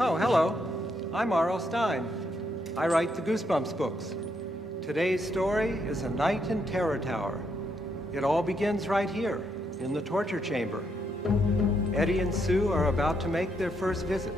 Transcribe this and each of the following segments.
Oh, hello. I'm R.L. Stine. I write the Goosebumps books. Today's story is A Night in Terror Tower. It all begins right here, in the torture chamber. Eddie and Sue are about to make their first visit.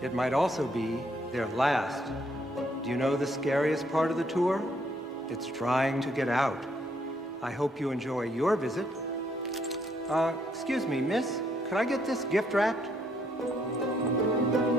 It might also be their last. Do you know the scariest part of the tour? It's trying to get out. I hope you enjoy your visit. Uh, excuse me, miss. Could I get this gift wrapped? Get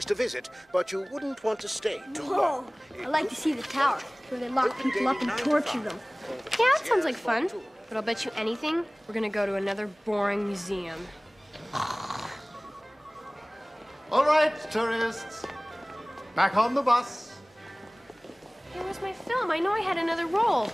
place to visit, but you wouldn't want to stay too Whoa! long. I like to see the tower, where they lock people up and torture them. Yeah, that sounds like fun. But I'll bet you anything, we're gonna go to another boring museum. All right, tourists. Back on the bus. Hey, where's my film? I know I had another roll.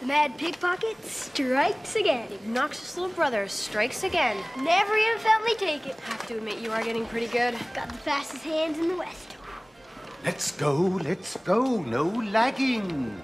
The mad pickpocket strikes again. Obnoxious little brother strikes again. Never even felt me take it. Have to admit, you are getting pretty good. Got the fastest hands in the West. Let's go, let's go. No lagging.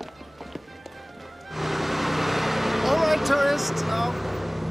All right, tourists. Uh,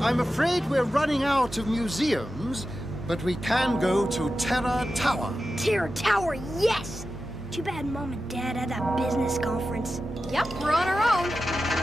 I'm afraid we're running out of museums, but we can go to Terror Tower. Terror Tower, yes! Too bad Mom and Dad had that business conference. Yep, we're on our own.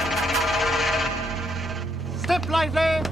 Step lively.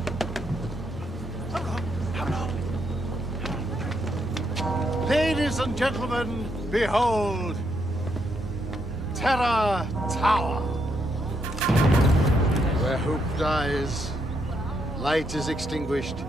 Ladies and gentlemen, behold Terror Tower. Where hope dies, light is extinguished,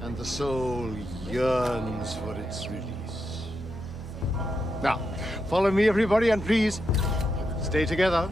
and the soul yearns for its release. Now, follow me, everybody, and please stay together.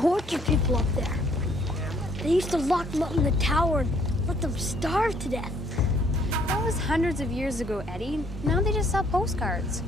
Torture people up there. They used to lock them up in the tower and let them starve to death. That was hundreds of years ago, Eddie. Now they just sell postcards.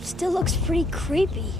Still looks pretty creepy.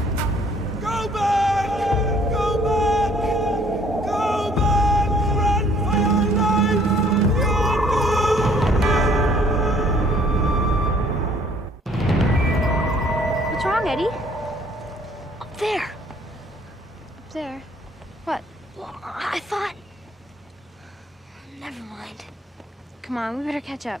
Catch up.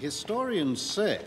Historians say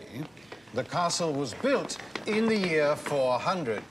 the castle was built in the year 400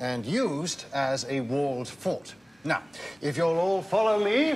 and used as a walled fort. Now, if you'll all follow me.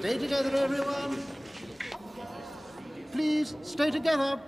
Stay together, everyone. Please, stay together.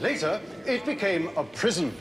Later, it became a prison.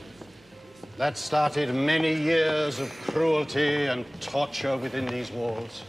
That started many years of cruelty and torture within these walls.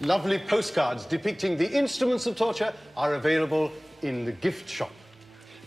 Lovely postcards depicting the instruments of torture are available in the gift shop.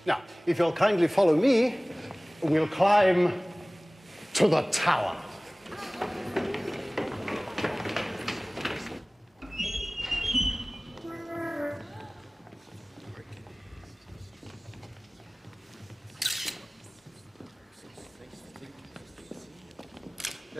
Now, if you'll kindly follow me, we'll climb to the tower.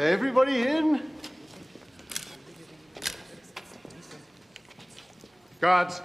Everybody in? Guards.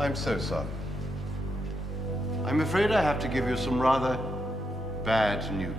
I'm so sorry. I'm afraid I have to give you some rather bad news.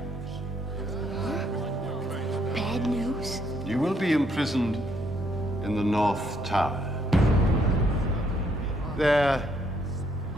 Bad news? You will be imprisoned in the North Tower. There,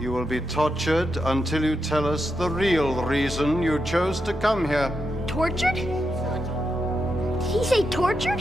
you will be tortured until you tell us the real reason you chose to come here. Tortured? Did he say tortured?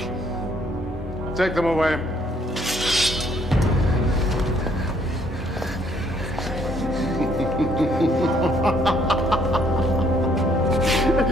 Take them away.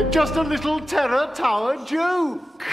Just a little terror tower joke.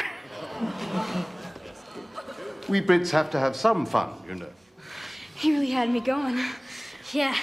we Brits have to have some fun, you know. He really had me going. Yeah,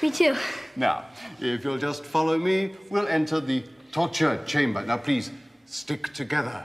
me too. Now, if you'll just follow me, we'll enter the torture chamber. Now, please, stick together.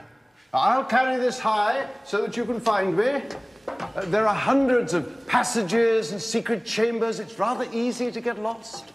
I'll carry this high so that you can find me. Uh, there are hundreds of passages and secret chambers. It's rather easy to get lost.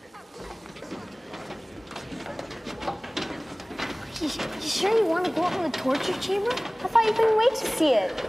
You, you sure you want to go up in the torture chamber? I thought you couldn't wait to see it.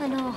I know.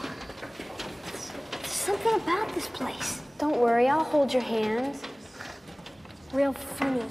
There's something about this place. Don't worry, I'll hold your hand. Real funny.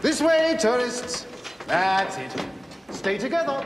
This way, tourists. That's it. Stay together.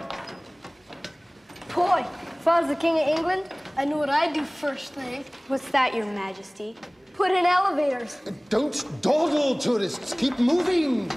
Boy, if I was the king of England, I knew what I'd do first thing. What's that, your majesty? Put in elevators. Don't dawdle, tourists. Keep moving.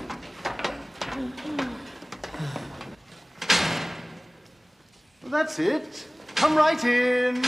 That's it. Come right in.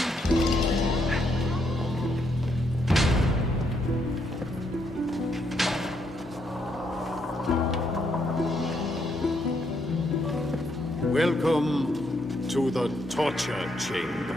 Welcome to the torture chamber.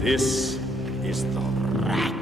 This is the rack.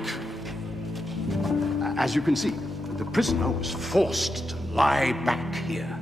As you can see, the prisoner was forced to lie back here.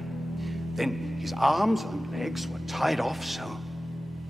Then his arms and legs were tied off so.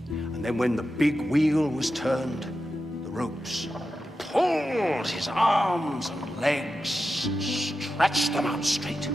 And then when the big wheel was turned, the ropes pulled his arms and legs, stretched them out straight.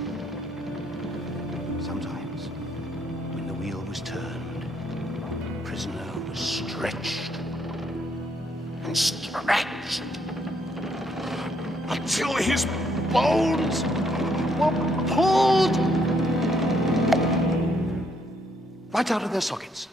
Stretched and stretched until his bones were pulled right out of their sockets.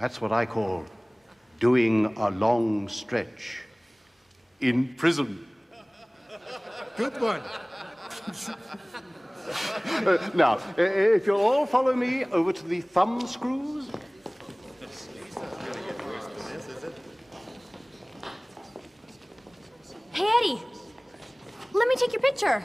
That's what I call doing a long stretch in prison. Good one. Uh, now, uh, if you'll all follow me over to the thumb screws. Hey, Eddie. Let me take your picture.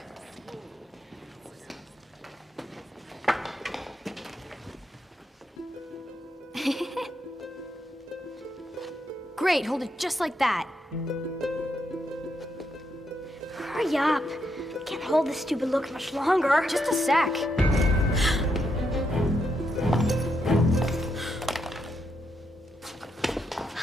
Great, hold it just like that. Hurry up. I Can't hold this stupid look much longer. Just a sec.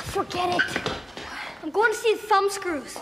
Forget it. I'm going to see the thumb screws.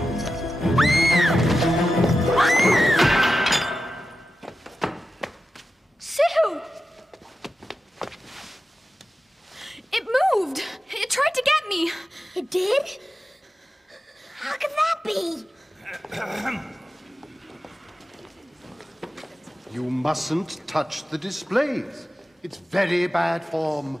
Mustn't touch the displays. It's very bad form.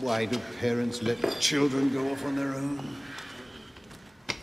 Why do parents let children go off on their own?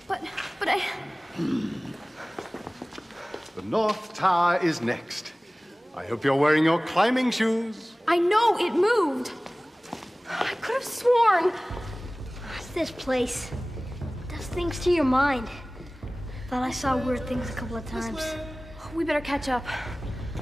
But, but I. The North Tower is next. I hope you're wearing your climbing shoes. I know it moved! I could have sworn. What's this place? Does things to your mind. Thought I saw weird things a couple of times. We better catch up.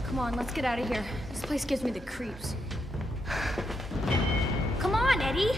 Come on, let's get out of here. This place gives me the creeps. Come on, Eddie!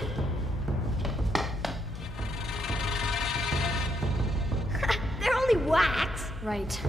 They're only wax. Right.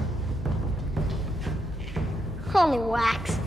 Only wax.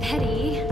Eddie.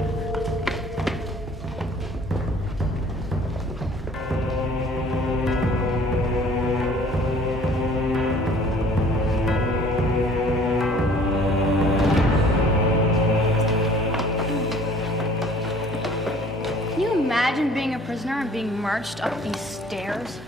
Imagine being a prisoner and being marched up these stairs?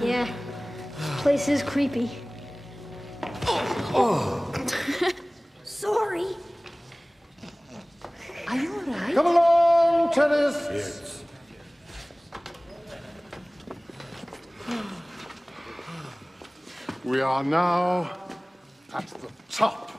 Yeah. This place is creepy. Oh, Sorry. Are you alright? Come along, tourists. We are now at the top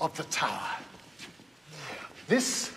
of the tower. This is the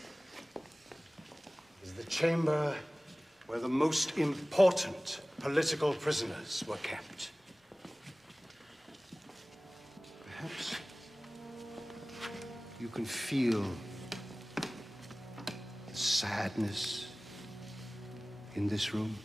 chamber where the most important political prisoners were kept. Perhaps you can feel the sadness in this room.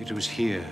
It was here,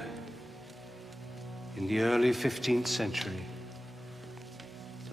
in the early 15th century,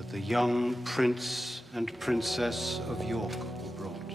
that the young prince and princess of York were brought.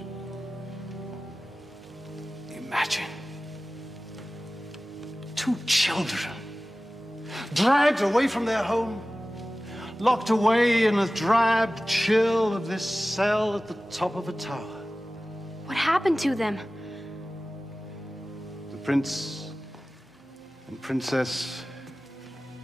Imagine two children dragged away from their home, locked away in the drab chill of this cell at the top of a tower. What happened to them? The prince and princess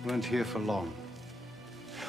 weren't here for long.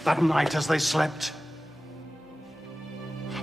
That night as they slept,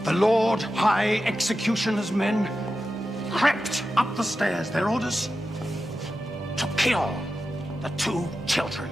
the Lord High Executioner's men crept up the stairs. Their orders? To kill the two children.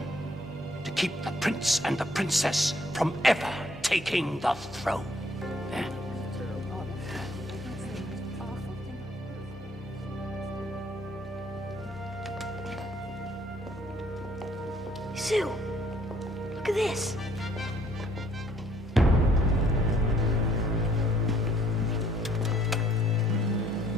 To keep the prince and the princess from ever taking the throne.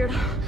Weird.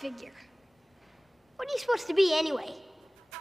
Figure. What are you supposed to be anyway?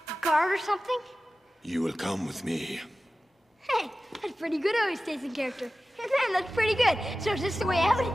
A guard or something? You will come with me. Hey, that's pretty good always stays in character. Man, that's pretty good. So is this the way out?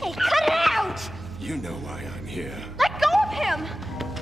Hey, cut it out! You know why I'm here. Let go of him!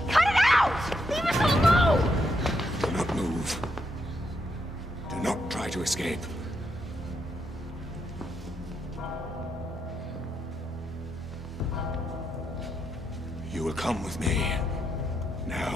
Cut it out! Leave us alone! Do not move. Do not try to escape. You will come with me. Now,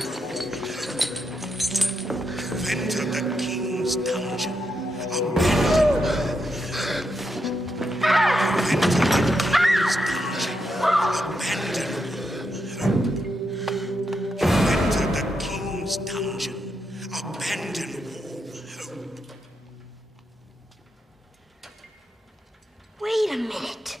a minute.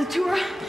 The tour.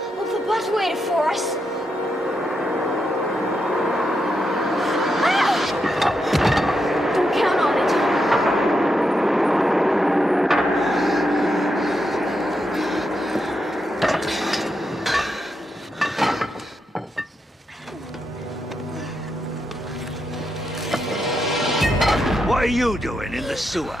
Sewer?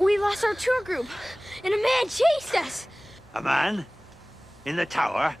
We lost our tour group, and a man chased us. A man? In the tower?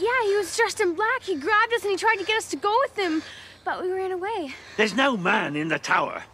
Yeah, he was dressed in black. He grabbed us and he tried to get us to go with him, but we ran away. There's no man in the tower.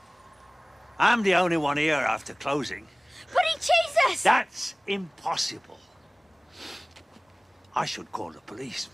I'm the only one here after closing. But he chased us! That's impossible. I should call the police.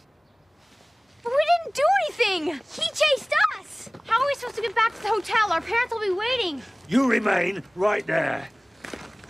But we didn't do anything! He chased us! How are we supposed to get back to the hotel? Our parents will be waiting. You remain right there.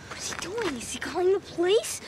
What's he doing? Is he calling the police?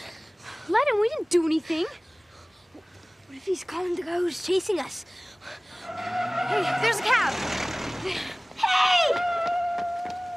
Let him, we didn't do anything. What if he's calling the guy who's chasing us? Hey, there's a cab. Hey!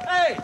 Hey!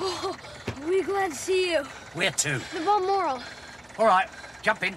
Oh, we're glad to see you. Where to? The Balmoral. All right, jump in.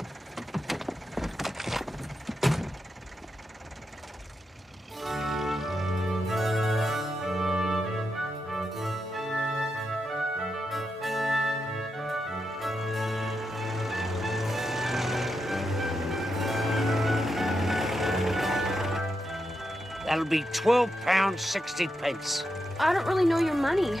That'll be twelve pounds sixty pence. I don't really know your money.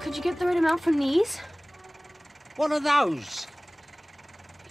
Could you get the right amount from these? What are those?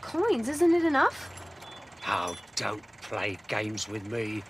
Coins, isn't it enough? Oh, don't play games with me.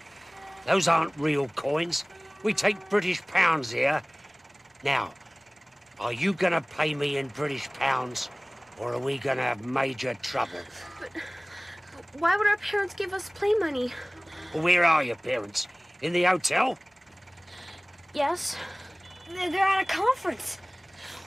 Those aren't real coins. We take British pounds here. Now, are you gonna pay me in British pounds Or are we gonna have major trouble? But Why would our parents give us play money? Where are your parents? In the hotel? Yes. They're, at a conference.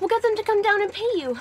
We'll get them to come down and pay you.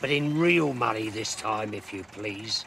But in real money this time, if you please.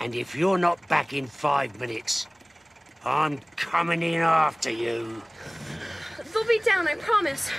And if you're not back in five minutes, I'm coming in after you. They'll be down, I promise.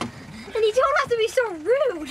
And you don't have to be so rude.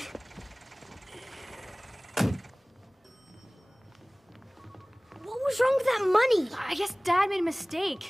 What was wrong with that money? I guess Dad made a mistake.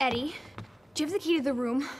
Eddie, do you have the key to the room?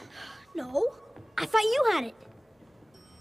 No, I thought you had it.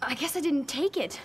I guess I didn't take it.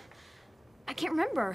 I can't remember.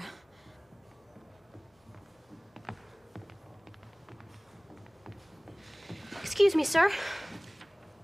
Excuse me, sir.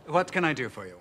What can I do for you?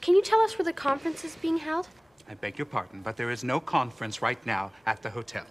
Can you tell us where the conference is being held? I beg your pardon, but there is no conference right now at the hotel.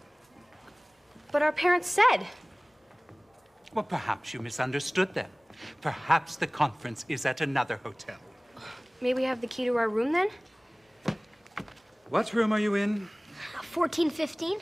But our parents said. Well, perhaps you misunderstood them. Perhaps the conference is at another hotel. May we have the key to our room then? What room are you in? 1415?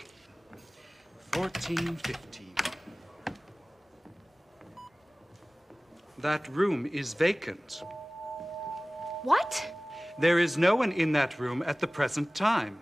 1415. That room is vacant. What? There is no one in that room at the present time.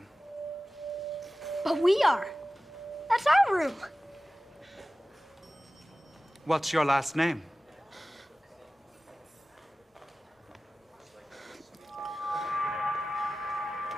But we are. That's our room. What's your last name?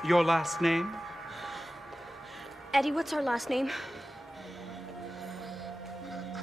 Your last name? Eddie, what's our last name?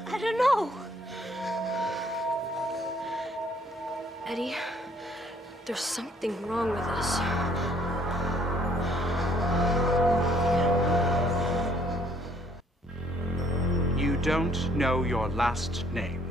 I don't know. Eddie, there's something wrong with us. You don't know your last name.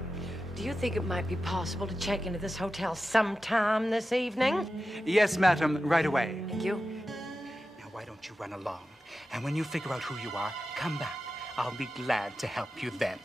Do you think it might be possible to check into this hotel sometime this evening? Yes, madam, right away. Thank you. Now, you run along? And when you figure out who you are, come back. I'll be glad to help you then.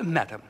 Madam.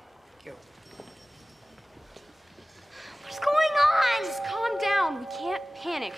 What's going on? Just calm down. We can't panic.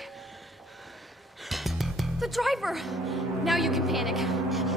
The driver! Now you can panic.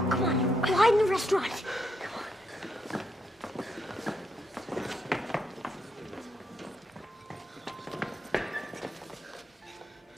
Come on, go hide in the restaurant.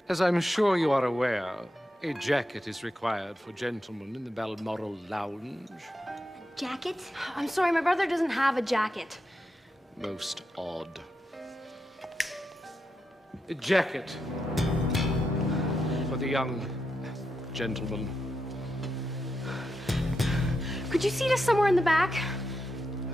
As I'm sure you are aware, a jacket is required for gentlemen in the Balmoral Lounge. Jacket? I'm sorry, my brother doesn't have a jacket. Most odd. A jacket for the young gentleman. Could you seat us somewhere in the back?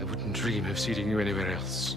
I wouldn't dream of seating you anywhere else.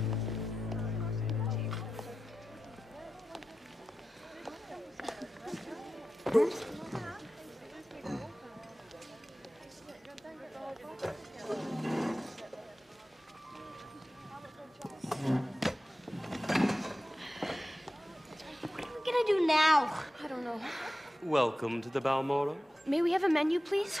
Welcome to the Balmoral. May we have a menu, please?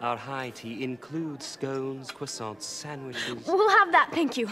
Our high tea includes scones, croissants, sandwiches. We'll have that, thank you.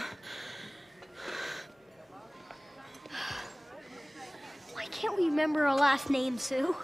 Why can't we remember our last name, Sue?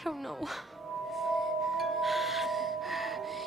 I don't know.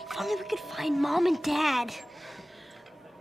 If only we could find Mom and Dad.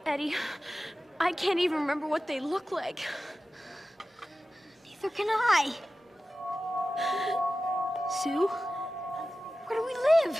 Eddie, I can't even remember what they look like. Neither can I. Sue? Where do we live?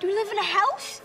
Do we live in a house?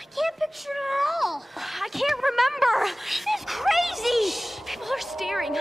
I can't picture it at all. I can't remember. This is crazy. People are staring.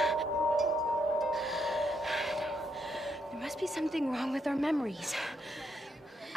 Must be something wrong with our memories.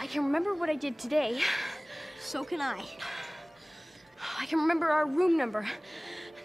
I can remember what I did today. So can I. I can remember our room number.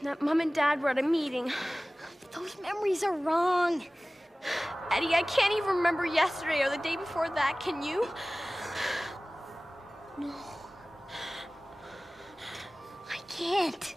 That mom and dad were at a meeting. Those memories are wrong. Eddie, I can't even remember yesterday or the day before that. Can you? No. I can't.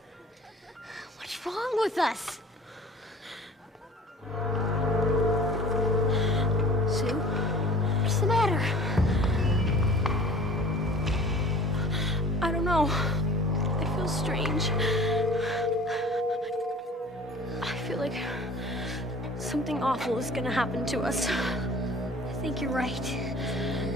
What's wrong with us? I feel like Something awful is gonna happen to us. I think you're right.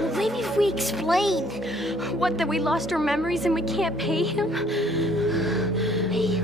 Well, maybe if we explain. What, that we lost our memories and we can't pay him? Hey,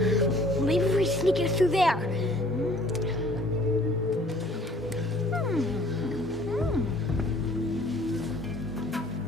maybe if we sneak it through there.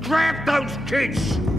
Grab those kids!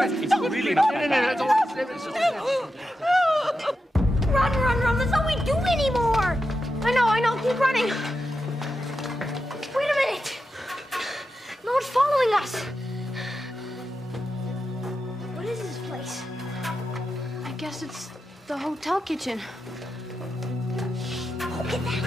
It's really not that bad. Run, run, run! That's all we do anymore! I know, I know, keep running. Wait a minute! No one's following us! What is this place? I guess it's the hotel kitchen. Look at that!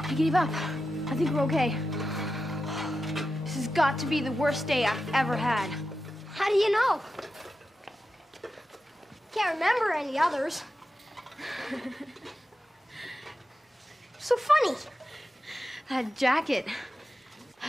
I gave up. I think we're okay. This has got to be the worst day I've ever had. How do you know? Can't remember any others. so funny. That jacket.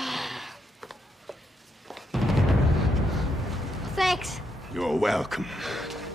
Thanks. You're welcome.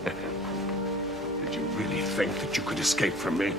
Did you really think that you could escape from me?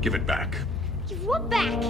Give it back. Give what back?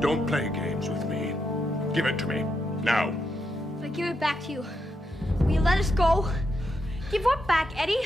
Don't play games with me. Give it to me. Now. If I give it back to you, will you let us go? Give what back, Eddie?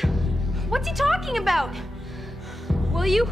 What's he talking about? Will you?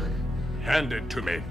Hand it to me.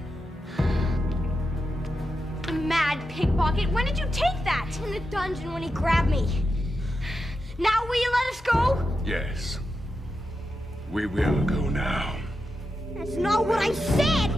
Mad pickpocket. When did you take that? In the dungeon when he grabbed me. Now will you let us go? Yes. We will go now. That's not what I said!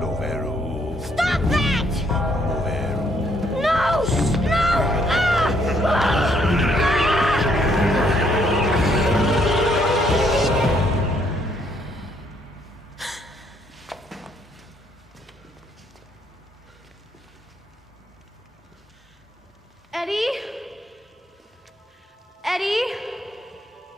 Lovero. Stop that! No! No! Ah! Ah!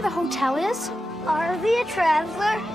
Where the hotel is? Are we a traveler?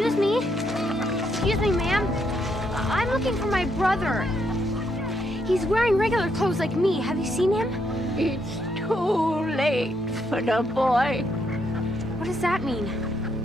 Excuse me? Excuse me, ma'am. I'm looking for my brother. He's wearing regular clothes like me. Have you seen him? It's too late for the boy. What does that mean?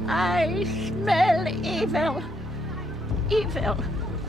I smell evil. Evil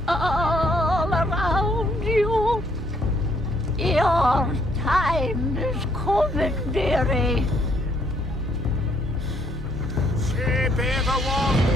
all around you. Your time is coming, dearie. Shape everyone!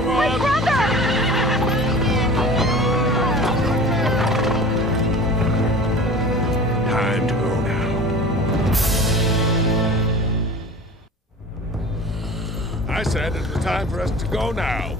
I'm my brother! Time to go now. I said it was time for us to go now.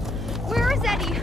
Where is Eddie?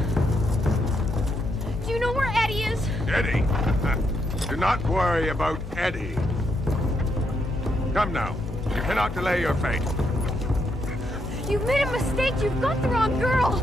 Do you know where Eddie is? is. Eddie! Do not worry about Eddie. Come now. You cannot delay your fate. You've made a mistake. You've got the wrong girl.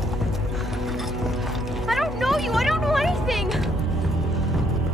I don't know you. I don't know anything.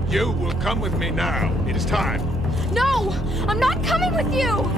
You will come with me now. It is time. No! I'm not coming with you!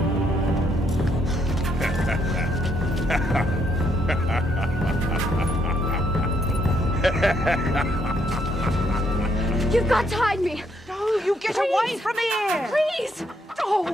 You've got to hide me. No, you get Please. away from here. Please! Oh,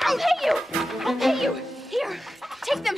I'll pay you! I'll pay you! Here, take them!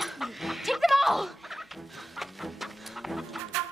Take them all!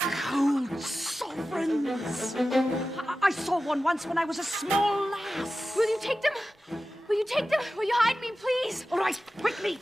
Cold sovereigns. I, I saw one once when I was a small lass. Will you take them? Will you take them? Will you hide me, please? All right, quickly,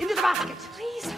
into the basket. Please.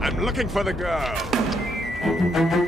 I'm looking for the girl.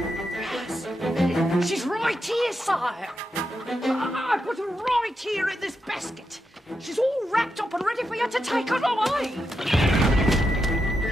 She's right here, sire. I, I put her right here in this basket. She's all wrapped up and ready for you to take her away.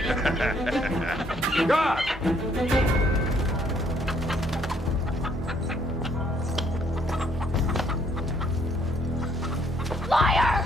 God! Liar!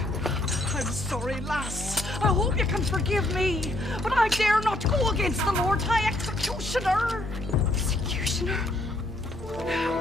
I'm sorry, lass. I hope you can forgive me, but I dare not go against the Lord High Executioner. Executioner? Yeah.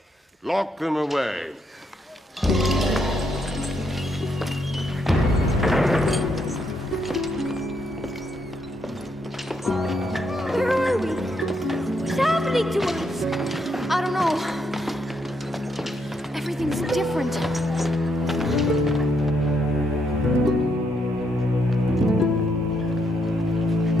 You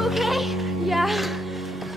okay? Yeah.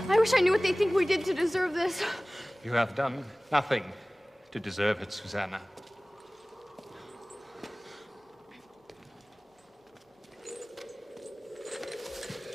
I wish I knew what they think we did to deserve this. You have done nothing to deserve it, Susanna.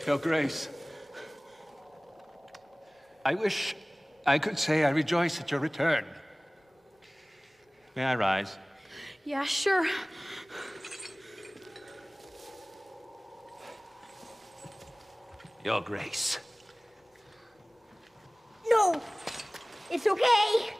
Your Grace, I wish I could say I rejoice at your return. May I rise? Yeah, sure. Your Grace. No! It's okay!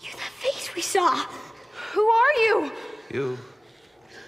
You're that face we saw! Who are you? You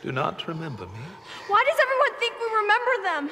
do not remember me? Why does everyone think we remember them?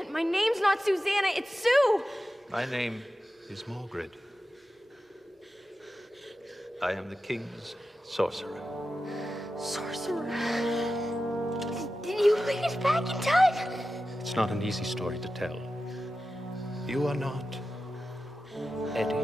And my name's not Susanna, it's Sue. My name is Morgred. I am the king's sorcerer. Sorcerer. Did you bring us back in time? It's not an easy story to tell. You are not Eddie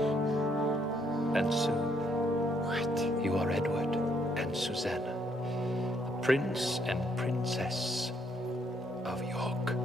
and Sue. What? You are Edward and Susanna, the prince and princess of York.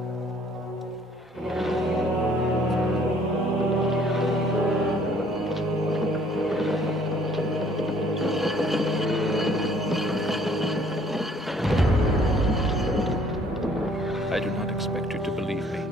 Believe me,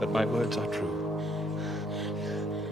but my words are true.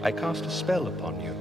I cast a spell upon you.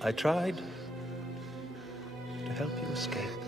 I tried to help you escape.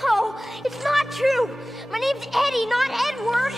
No, it's not true! My name's Eddie, not Edward!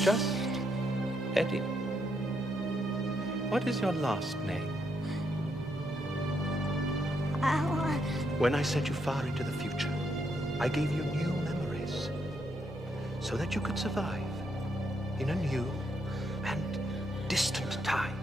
Just Eddie What is your last name? Alan. When I sent you far into the future, I gave you new memories so that you could survive in a new and distant time.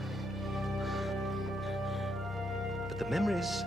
But the memories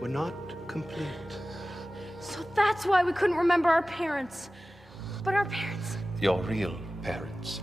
were not complete. So that's why we couldn't remember our parents. But our parents. Your real parents.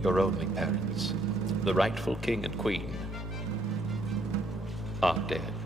Your only parents. The rightful king and queen are dead.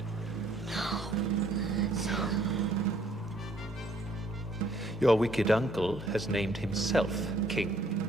Your wicked uncle has named himself king.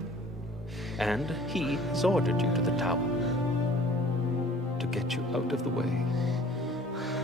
And he has ordered you to the tower to get you out of the way.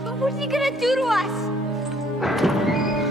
But what's he gonna do to us?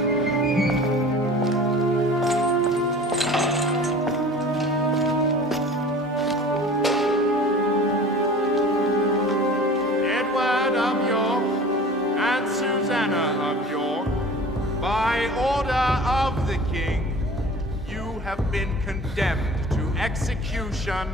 Execution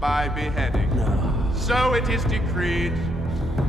by beheading. So it is decreed,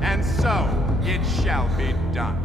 and so it shall be done.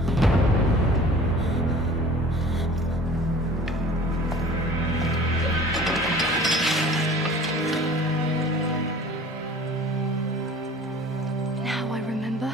Now I remember.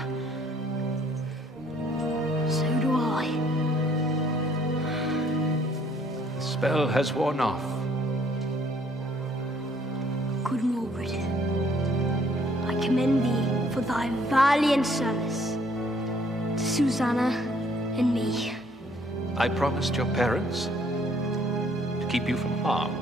So do I. The spell has worn off. Thy valiant service to Susanna and me. I promised your parents to keep you from harm.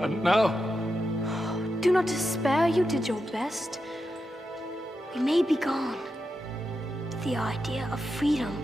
And now, Do not despair, you did your best. We may be gone, but the idea of freedom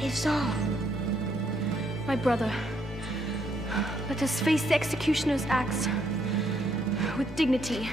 lives on. My brother, let us face the executioner's axe with dignity.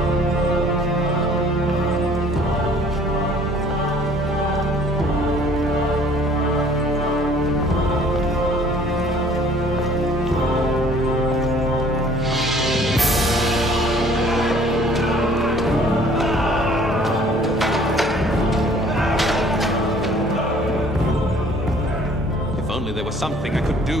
Something I could do.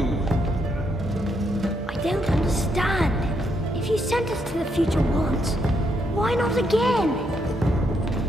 I don't understand. If you sent us to the future once, why not again?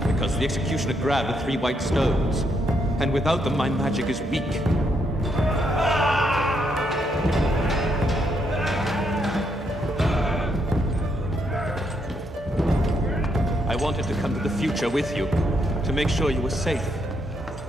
Because the executioner grabbed the three white stones. And without them, my magic is weak. I wanted to come to the future with you, to make sure you were safe.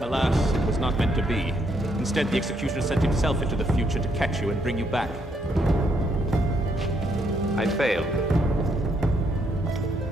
Alas, it was not meant to be. Instead, the executioner sent himself into the future to catch you and bring you back. I failed.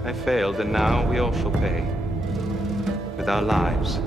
I failed, and now we all shall pay. With our lives.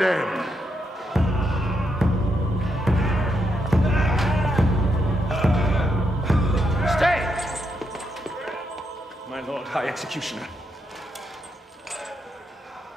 Condemned. Stay! My lord High Executioner.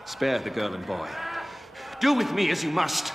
Spare the girl and boy. Do with me as you must.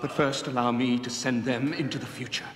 But first allow me to send them into the future.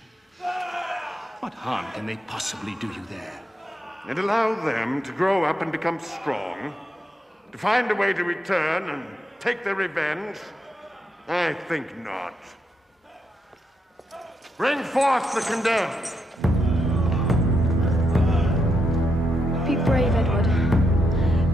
What harm can they possibly do you there? And allow them to grow up and become strong, to find a way to return and take their revenge? I think not. Bring forth the condemned. Be brave, Edward.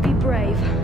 Be brave.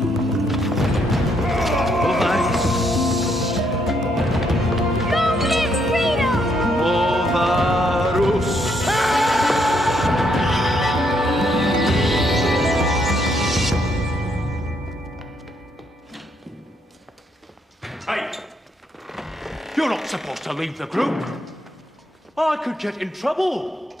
Get in trouble.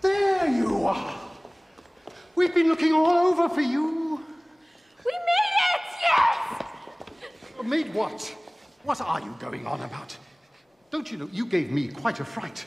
There you are. We've been looking all over for you. We made it! Yes! Made what? What are you going on about? Don't you know, you gave me quite a fright.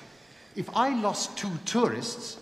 If I lost two tourists,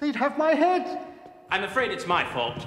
they'd have my head. I'm afraid it's my fault.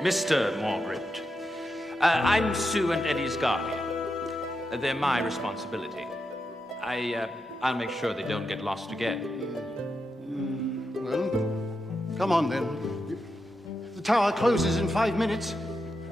Mr. Morgred. Uh, I'm Sue and Eddie's guardian. They're my responsibility. I, uh, I'll make sure they don't get lost again. Well, come on then. The tower closes in five minutes.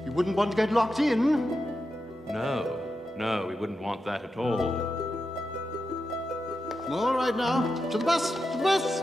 You wouldn't want to get locked in. No, no, we wouldn't want that at all. All right now, to the bus, to the bus.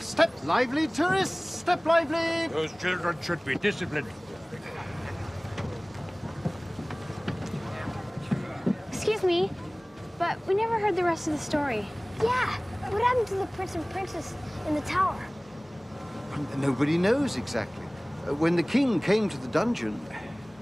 Step lively, tourists, step lively. Those children should be disciplined. Excuse me, but we never heard the rest of the story. Yeah. What happened to the prince and princess in the tower? Nobody knows exactly. Uh, When the king came to the dungeon,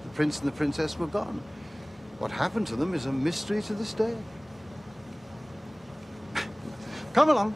the prince and the princess were gone. What happened to them is a mystery to this day. Come along.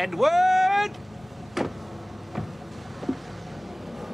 Edward!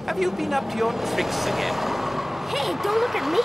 Have you been up to your tricks again? Hey, don't look at me.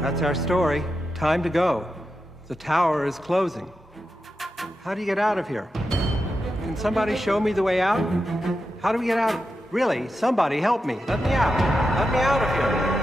That's our story. Time to go. The tower is closing. How do you get out of here? Can somebody show me the way out? How do we get out? Really, somebody help me. Let me out. Let me out of here.